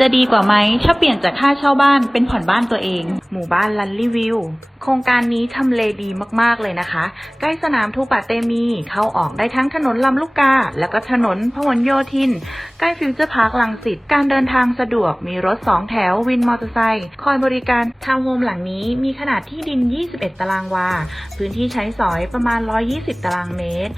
จะดีกว่าไหมถ้าเปลี่ยนจากค่าเช่าบ้านเป็นผ่อนบ้านตัวเอง หมู่บ้านลันลี่วิวโครงการนี้ทำเลดีมากๆเลยนะคะ ใกล้สนามทูปะเตมี เข้าออกได้ทั้งถนนลำลูกกา แล้วก็ถนนพหลโยธิน ใกล้ฟิวเจอร์พาร์คลังสิต การเดินทางสะดวก มีรถ2แถววินมอเตอร์ไซค์คอยบริการทาวน์โฮมหลังนี้มีขนาดที่ดิน 21 ตารางวา พื้นที่ใช้สอยประมาณ 120 ตารางเมตร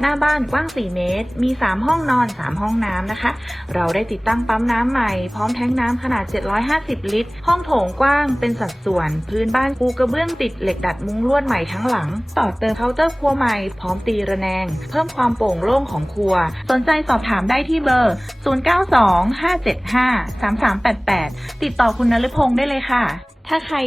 หน้าบ้านกว้าง 4 เมตร มี 3 ห้องนอน 3 ห้องน้ำนะคะ เราได้ติดตั้งปั๊มน้ำใหม่ พร้อมแท้งน้ำขนาด 750 ลิตร ห้องโถงกว้างเป็นสัดส่วน พื้นบ้านปูกระเบื้องติดเหล็กดัดมุ้งลวดใหม่ทั้งหลัง ต่อเติมเคาน์เตอร์ครัวใหม่พร้อมตีระแนง เพิ่มความโปร่งโล่งของครัว สนใจสอบถามได้ที่เบอร์ 0925753388 ติดต่อคุณนฤพงศ์ได้เลยค่ะ ถ้าใคร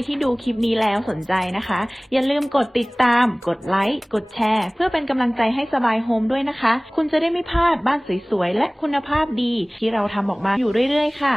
ที่ดูคลิปนี้แล้วสนใจนะคะ อย่าลืมกดติดตาม กดไลค์ กดแชร์ เพื่อเป็นกำลังใจให้สบายโฮมด้วยนะคะ คุณจะได้ไม่พลาดบ้านสวยๆ และคุณภาพดีที่เราทำออกมาอยู่เรื่อยๆ ค่ะ